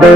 Good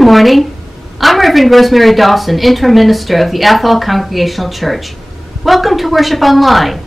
morning. I'm Reverend Rosemary Dawson, interim minister of the Athol Congregational Church. Welcome to Worship Online.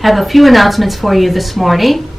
Have a few announcements for you this morning.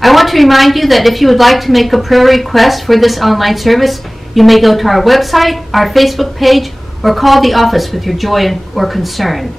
I want to remind you that if you would like to make a prayer request for this online service, you may go to our website, our Facebook page, or call the office with your joy or concern.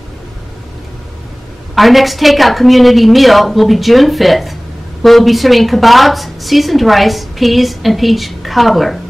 Our next takeout community meal will be June 5th. We'll be serving kebabs, seasoned rice, peas, and peach cobbler.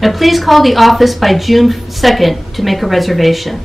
And please call the office by June 2nd to make a reservation.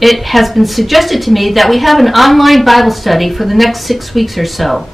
It has been suggested to me that we have an online Bible study for the next six weeks or so.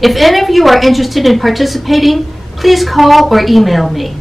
If any of you are interested in participating, please call or email me.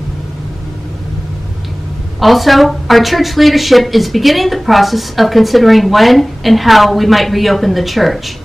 Also, our church leadership is beginning the process of considering when and how we might reopen the church.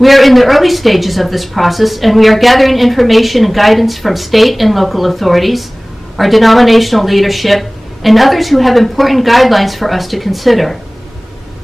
We are in the early stages of this process and we are gathering information and guidance from state and local authorities, our denominational leadership, and others who have important guidelines for us to consider.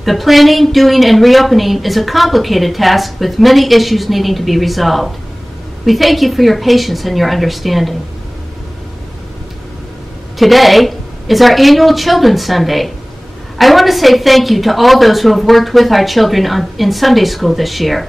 The planning, doing, and reopening is a complicated task with many issues needing to be resolved. We thank you for your patience and your understanding. Today is our annual Children's Sunday. I want to say thank you to all those who have worked with our children on, in Sunday school this year.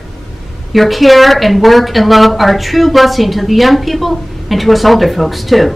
Your care and work and love are a true blessing to the young people and to us older folks too.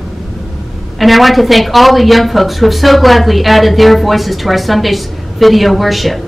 And I want to thank all the young folks who have so gladly added their voices to our Sunday's video worship.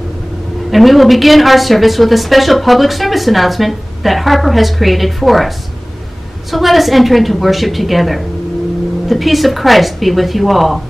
And we will begin our service with a special public service announcement that Harper has created for us. So let us enter into worship together. The peace of Christ be with you all.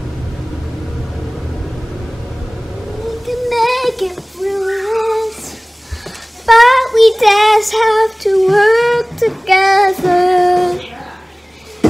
Just have to work together.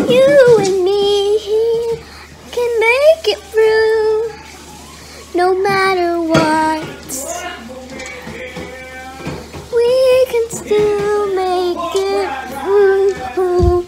You and me can make it through, no matter what. We can still make it through,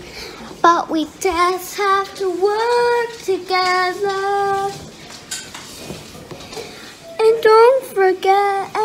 but we just have to work together. And don't forget,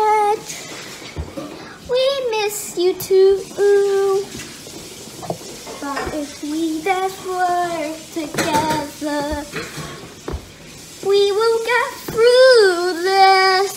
miss you too. But if we just work together, we will get through this.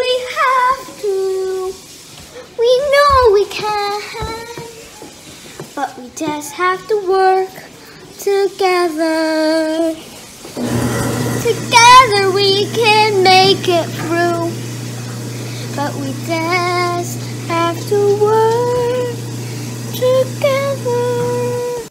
We have to. We know we can. But we just have to work together. Together we can make it through. But we just have to work together.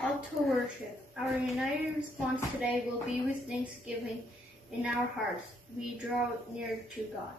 Call to worship. Our united response today will be with thanksgiving in our hearts. We draw near to God.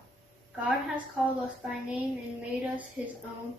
God has called us by name and made us his own.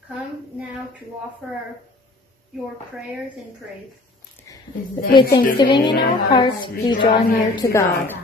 Come now to offer our, your prayers and praise. With thanksgiving in our hearts, we draw near to God.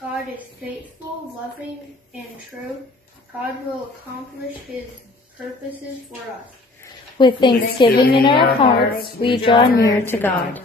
God is faithful, loving, and true. God will accomplish his purposes for us. With thanksgiving in our hearts, we draw near to God.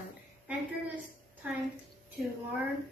Enter this time to learn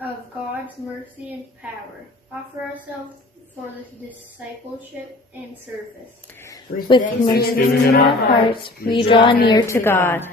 of God's mercy and power. Offer ourselves for the discipleship and service. With thanksgiving in our hearts, we draw near to God.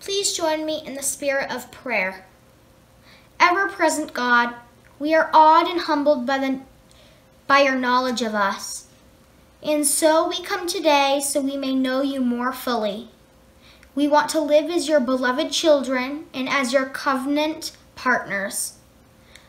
Please join me in the spirit of prayer. Ever present God, we are awed and humbled by, the, by your knowledge of us. And so we come today so we may know you more fully. We want to live as your beloved children and as your covenant partners.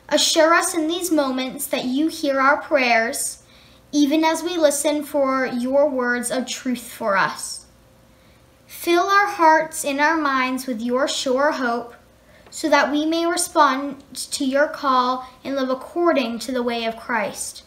Assure us in these moments that you hear our prayers, even as we listen for your words of truth for us. Fill our hearts and our minds with your sure hope so that we may respond to your call and live according to the way of Christ.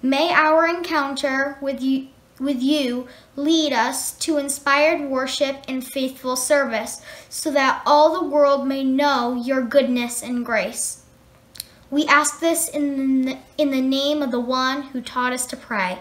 May our encounter with you, with you lead us to inspired worship and faithful service so that all the world may know your goodness and grace. We ask this in the, in the name of the one who taught us to pray.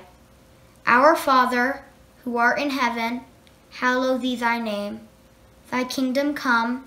Our Father, who art in heaven, hallowed be thy name. Thy kingdom come,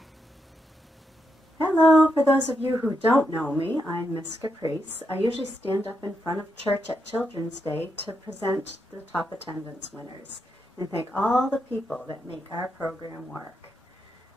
Hello, for those of you who don't know me, I'm Miss Caprice. I usually stand up in front of church at Children's Day to present the top attendance winners and thank all the people that make our program work.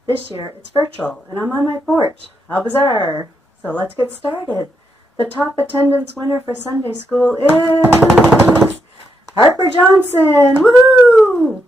This year it's virtual and I'm on my porch. How bizarre! So let's get started. The top attendance winner for Sunday school is Harper Johnson. Woohoo!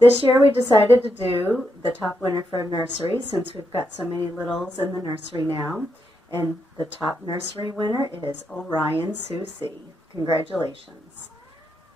This year we decided to do the top winner for nursery since we've got so many littles in the nursery now. And the top nursery winner is Orion Susi. Congratulations.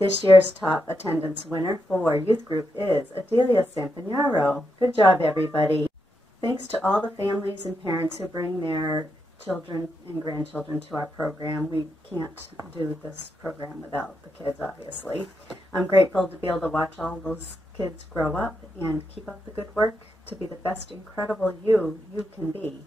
This year's top attendance winner for youth group is Adelia Sampagnaro. Good job, everybody. Thanks to all the families and parents who bring their children and grandchildren to our program. We can't do this program without the kids, obviously. I'm grateful to be able to watch all those kids grow up and keep up the good work to be the best incredible you you can be.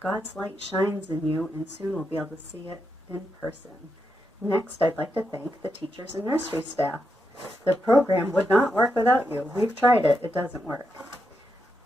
God's light shines in you, and soon we'll be able to see it in person. Next, I'd like to thank the teachers and nursery staff. The program would not work without you. We've tried it. It doesn't work.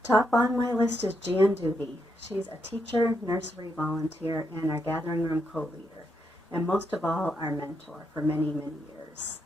Top on my list is Jan Doody. She's a teacher, nursery volunteer, and our gathering room co-leader, and most of all, our mentor for many, many years.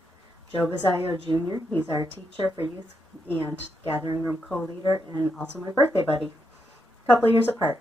Joe Bazzaio Jr., he's our teacher for youth and gathering room co-leader, and also my birthday buddy, a couple years apart.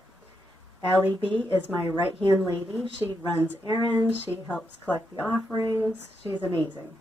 Allie B is my right-hand lady. She runs errands. She helps collect the offerings. She's amazing.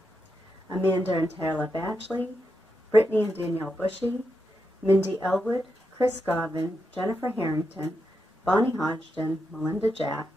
Amanda and Taylor Batchley, Brittany and Danielle Bushy, Mindy Elwood, Chris Govin, Jennifer Harrington, Bonnie Hodgson, Melinda Jack.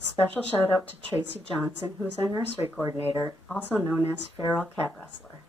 Special shout out to Tracy Johnson, who's our nursery coordinator, also known as Feral Cat Wrestler.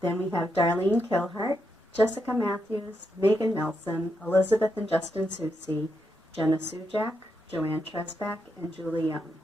Then we have Darlene Kilhart, Jessica Matthews, Megan Nelson, Elizabeth and Justin Susi, Jenna Sujak, Joanne Tresback, and Julie Young.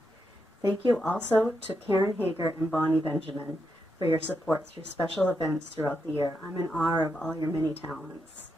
Thank you also to Karen Hager and Bonnie Benjamin for your support through special events throughout the year. I'm in awe of all your many talents.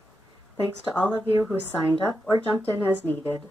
Thanks to all of you who signed up or jumped in as needed.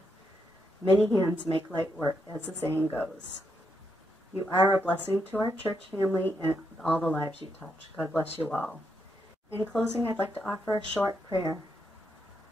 Many hands make light work, as the saying goes. You are a blessing to our church family and all the lives you touch. God bless you all. In closing, I'd like to offer a short prayer.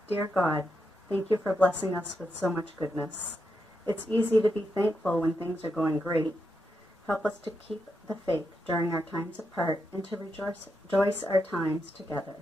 Dear God, Thank you for blessing us with so much goodness. It's easy to be thankful when things are going great. Help us to keep the faith during our times apart and to rejoice, rejoice our times together.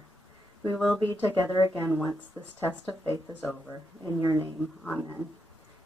We will be together again once this test of faith is over. In your name, amen.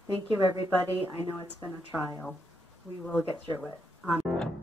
Thank you, everybody. I know it's been a trial. We will get through it. Amen.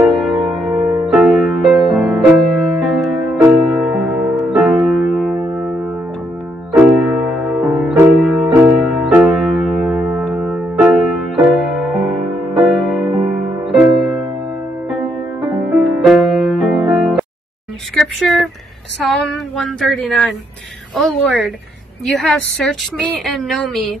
Psalm 139. O Lord, you have searched me and know me.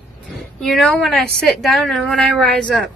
You know when I sit down and when I rise up.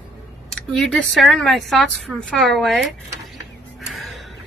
You discern my thoughts from far away.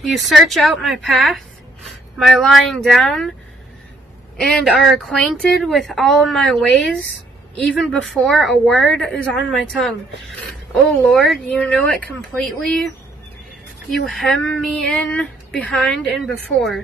You search out my path, my lying down, and are acquainted with all my ways, even before a word is on my tongue. O Lord, you know it completely. You hem me in behind and before.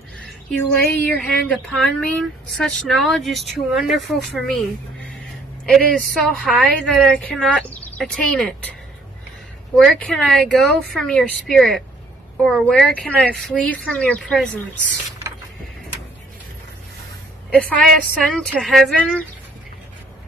You lay your hand upon me. Such knowledge is too wonderful for me. It is so high that I cannot attain it. Where can I go from your spirit? Or where can I flee from your presence? If I ascend to heaven,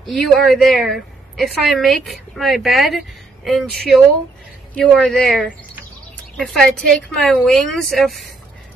you are there. If I make my bed in Sheol, you are there. If I take my wings of,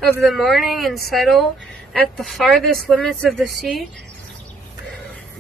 of the morning and settle at the farthest limits of the sea,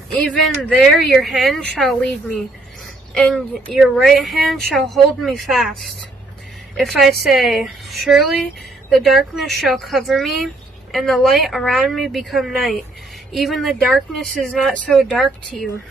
even there your hand shall lead me, and your right hand shall hold me fast. If I say, Surely the darkness shall cover me, and the light around me become night, even the darkness is not so dark to you.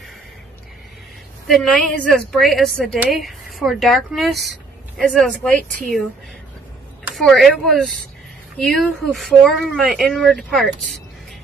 The night is as bright as the day, for darkness is as light to you. For it was you who formed my inward parts.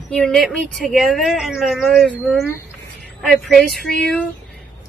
You knit me together in my mother's womb. I praise for you,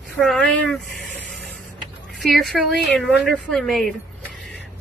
for I am fearfully and wonderfully made.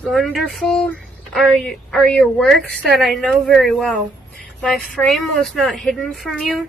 Wonderful are, you, are your works that I know very well. My frame was not hidden from you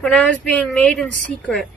when I was being made in secret.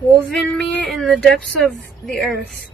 Woven me in the depths of the earth.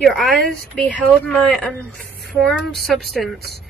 Your eyes beheld my unformed substance.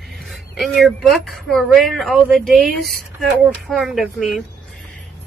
In your book were written all the days that were formed of me,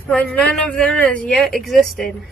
when none of them as yet existed.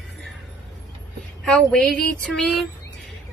How weighty to me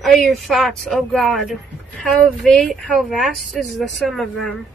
are your thoughts, O God? How va- how vast is the sum of them?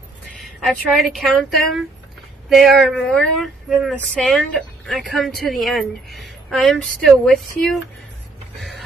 I try to count them. They are more than the sand. I come to the end. I am still with you.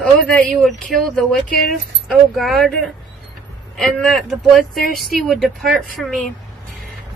Oh, that you would kill the wicked, O God, and that the bloodthirsty would depart from me.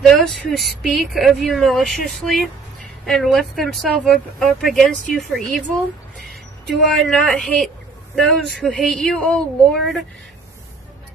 Those who speak of you maliciously and lift themselves up, up against you for evil, do I not hate those who hate you, O Lord?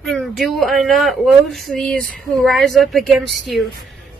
And do I not loathe these who rise up against you?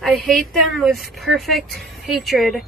I hate them with perfect hatred.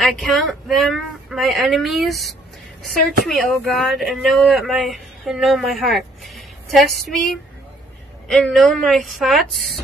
I count them my enemies. Search me, O God, and know that my and know my heart. Test me and know my thoughts.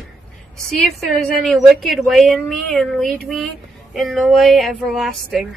See if there is any wicked way in me, and lead me in the way everlasting.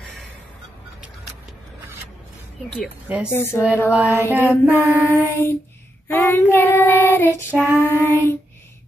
Thank you. This little light of mine, I'm gonna let it shine.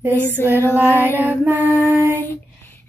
This little light of mine,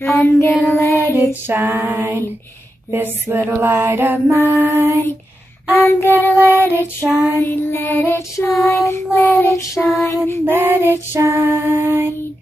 I'm gonna let it shine. This little light of mine, I'm gonna let it shine, let it shine, let it shine, let it shine.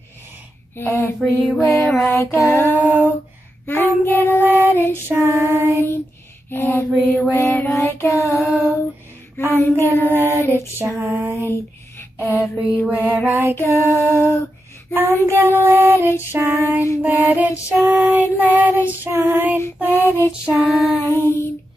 Everywhere I go, I'm gonna let it shine. Everywhere I go, I'm gonna let it shine. Everywhere I go, I'm gonna let it shine, let it shine, let it shine, let it shine.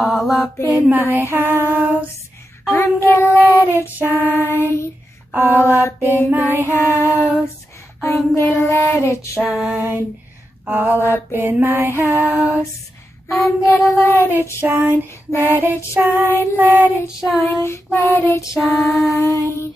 All up in my house, I'm gonna let it shine. All up in my house, I'm gonna let it shine. All up in my house, I'm gonna let it shine, let it shine, let it shine, let it shine.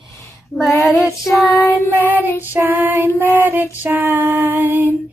Let it shine, let it shine, let it shine. Let it shine,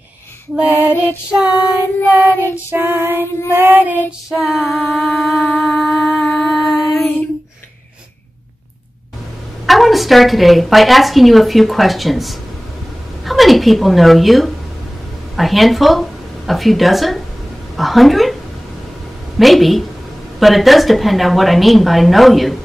let it shine, let it shine. Let it shine. I want to start today by asking you a few questions. How many people know you? A handful? A few dozen? A hundred? Maybe, but it does depend on what I mean by know you.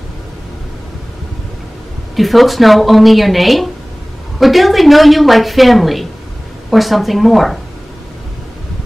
Do folks know only your name? Or do they know you like family? Or something more?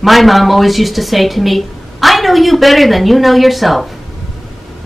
My mom always used to say to me, I know you better than you know yourself.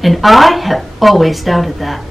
And I have always doubted that.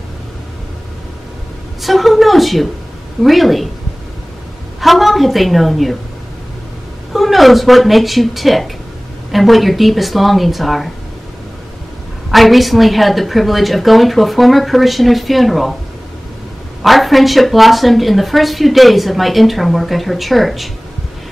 So who knows you, really? How long have they known you? Who knows what makes you tick and what your deepest longings are? I recently had the privilege of going to a former parishioner's funeral. Our friendship blossomed in the first few days of my interim work at her church,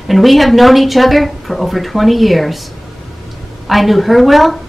and we have known each other for over 20 years. I knew her well,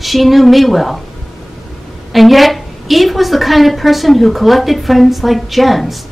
she knew me well. And yet, Eve was the kind of person who collected friends like gems.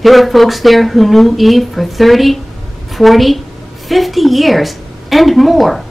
There were folks there who knew Eve for 30, 40, 50 years and more.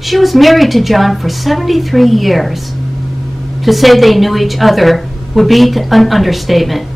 She was married to John for 73 years. To say they knew each other would be an understatement.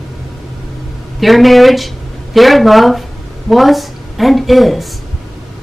Their marriage, their love, was and is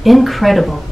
incredible.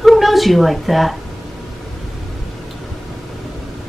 Who knows you like that?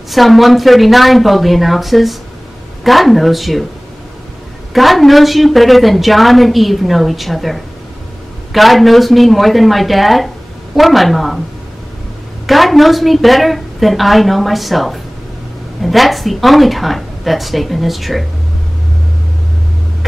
Psalm 139 boldly announces, God knows you. God knows you better than John and Eve know each other. God knows me more than my dad or my mom. God knows me better than I know myself. And that's the only time that statement is true.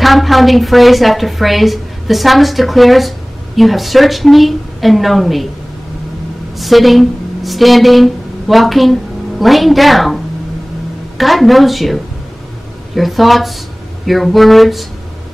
Compounding phrase after phrase, the psalmist declares, You have searched me and known me. Sitting, standing, walking, laying down. God knows you. Your thoughts, your words,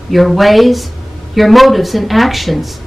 your ways, your motives and actions.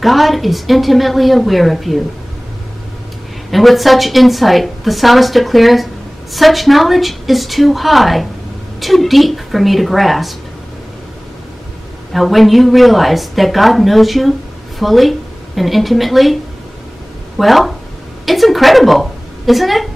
God is intimately aware of you. And with such insight, the psalmist declares, Such knowledge is too high, too deep for me to grasp. Now, when you realize that God knows you fully and intimately, well, it's incredible, isn't it?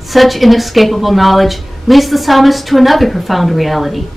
Such inescapable knowledge leads the psalmist to another profound reality.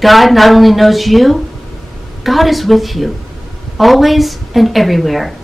God not only knows you, God is with you, always and everywhere.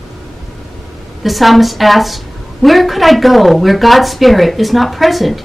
The psalmist asks, Where could I go where God's Spirit is not present?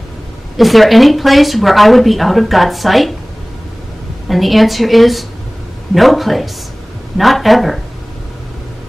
Is there any place where I would be out of God's sight? And the answer is, No place, not ever.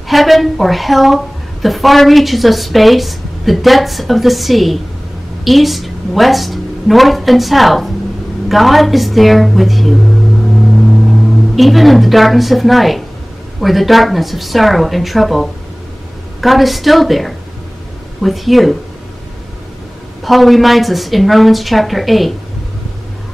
Heaven or hell, the far reaches of space, the depths of the sea, east, west, north, and south, God is there with you. Even in the darkness of night, or the darkness of sorrow and trouble, God is still there, with you. Paul reminds us in Romans chapter 8,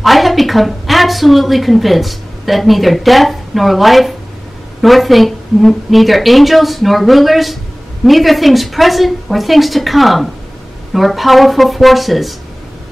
I have become absolutely convinced that neither death nor life, nor thing, neither angels nor rulers, neither things present or things to come, nor powerful forces,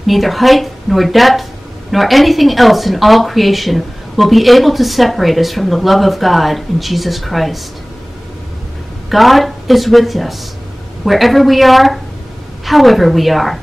neither height nor depth, nor anything else in all creation will be able to separate us from the love of God in Jesus Christ. God is with us, wherever we are, however we are,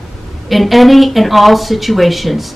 in any and all situations.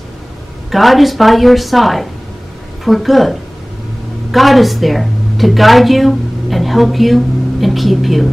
God is by your side for good. God is there to guide you and help you and keep you.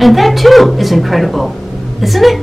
And that too is incredible, isn't it?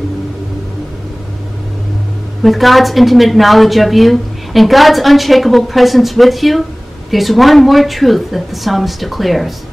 With God's intimate knowledge of you and God's unshakable presence with you, there's one more truth that the psalmist declares.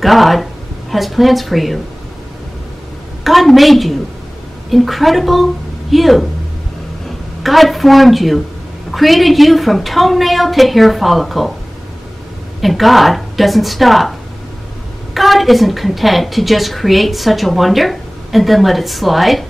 God has plans for you. God made you. Incredible you. God formed you, created you from toenail to hair follicle. And God doesn't stop. God isn't content to just create such a wonder and then let it slide.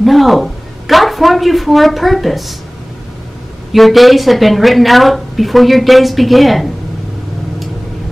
No, God formed you for a purpose. Your days have been written out before your days began.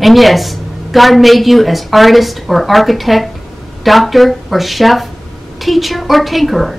And yes, God made you as artist or architect, doctor or chef, teacher or tinkerer.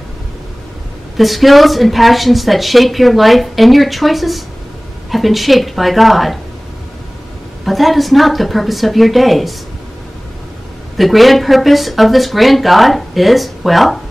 The skills and passions that shape your life and your choices have been shaped by God. But that is not the purpose of your days. The grand purpose of this grand God is, well,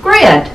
grand.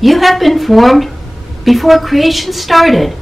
You have been formed before creation started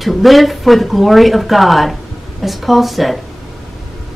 to live for the glory of God, as Paul said.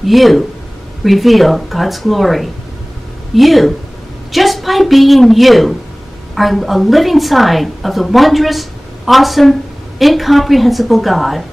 You reveal God's glory. You, just by being you, are a living sign of the wondrous, awesome, incomprehensible God.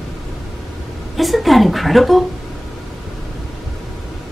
Isn't that incredible?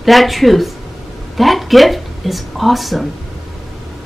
That truth, that gift is awesome.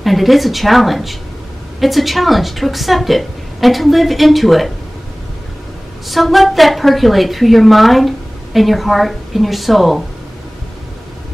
And it is a challenge. It's a challenge to accept it and to live into it. So let that percolate through your mind and your heart and your soul.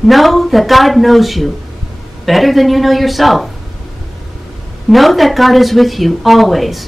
Know that God knows you better than you know yourself. Know that God is with you always,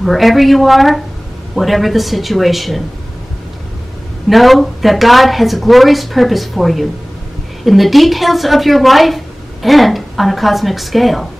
wherever you are, whatever the situation. Know that God has a glorious purpose for you in the details of your life and on a cosmic scale.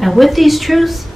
And with these truths,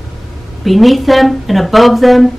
beneath them and above them,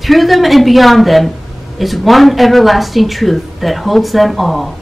through them and beyond them, is one everlasting truth that holds them all.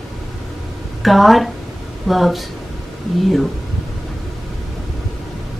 God loves you.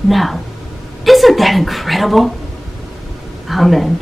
Now, isn't that incredible? Amen.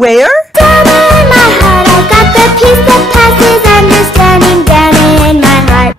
Where? Down in my heart, I got the peace that passes understanding down in my heart.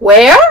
Where?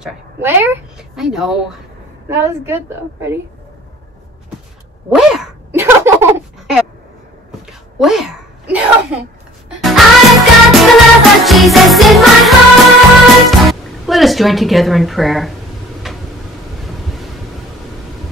Try. Where? I know. That was good though. Ready? Where? No. Where? No. I've got the love of Jesus in my heart. Let us join together in prayer.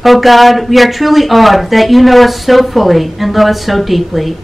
O God, we are truly awed that you know us so fully and love us so deeply.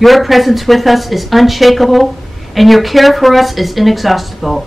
Your presence with us is unshakable, and your care for us is inexhaustible.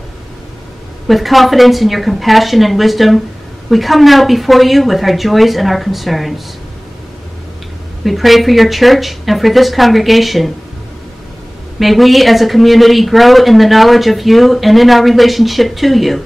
With confidence in your compassion and wisdom, we come now before you with our joys and our concerns. We pray for your church and for this congregation. May we as a community grow in the knowledge of you and in our relationship to you.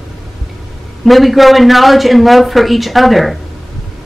May we grow in knowledge and love for each other.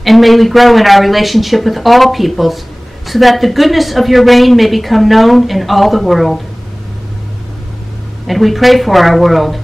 And may we grow in our relationship with all peoples so that the goodness of your reign may become known in all the world. And we pray for our world.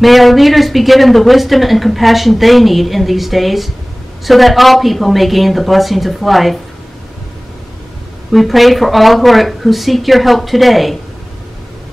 May our leaders be given the wisdom and compassion they need in these days so that all people may gain the blessings of life. We pray for all who, are, who seek your help today.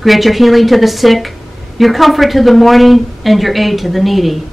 Grant your healing to the sick, your comfort to the mourning, and your aid to the needy.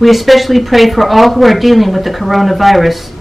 We especially pray for all who are dealing with the coronavirus.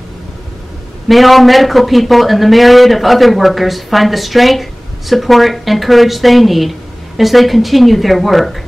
May all medical people and the myriad of other workers find the strength, support, and courage they need as they continue their work.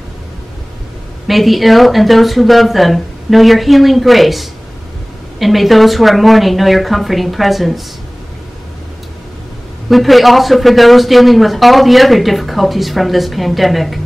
May the ill and those who love them know your healing grace, and may those who are mourning know your comforting presence. We pray also for those dealing with all the other difficulties from this pandemic.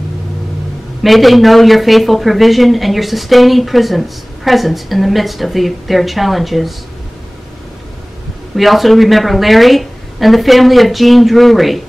May they know your faithful provision and your sustaining presence, presence in the midst of the, their challenges. We also remember Larry and the family of Jean Drury,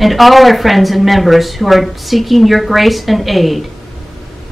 and all our friends and members who are seeking your grace and aid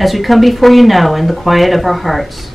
as we come before you now in the quiet of our hearts.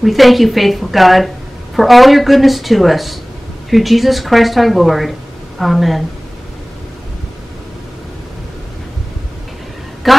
We thank you, faithful God, for all your goodness to us. Through Jesus Christ our Lord. Amen.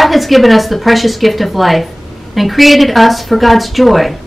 God has given us the precious gift of life and created us for God's joy.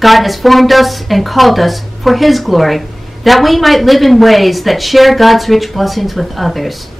God has formed us and called us for His glory, that we might live in ways that share God's rich blessings with others.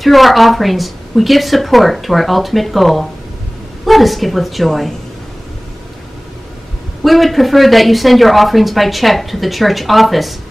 Through our offerings, we give support to our ultimate goal. Let us give with joy. We would prefer that you send your offerings by check to the church office,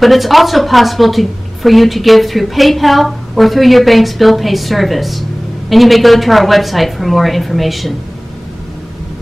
but it's also possible to, for you to give through PayPal or through your bank's bill pay service, and you may go to our website for more information.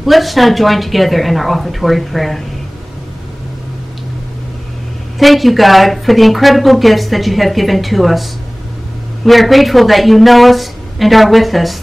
Let's now join together in our offertory prayer. Thank you, God, for the incredible gifts that you have given to us. We are grateful that you know us and are with us,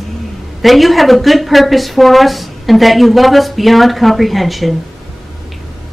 that you have a good purpose for us, and that you love us beyond comprehension.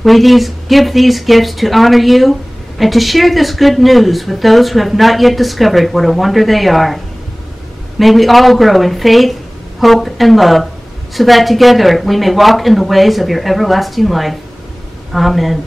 We these, give these gifts to honor you and to share this good news with those who have not yet discovered what a wonder they are. May we all grow in faith, hope, and love, so that together we may walk in the ways of your everlasting life. Amen.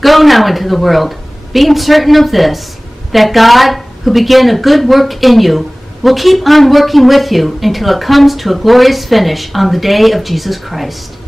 Go now into the world, being certain of this, that God, who began a good work in you, will keep on working with you until it comes to a glorious finish on the day of Jesus Christ.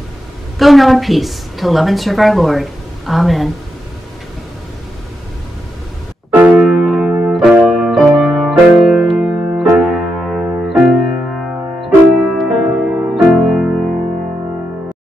Go now in peace to love and serve our Lord. Amen.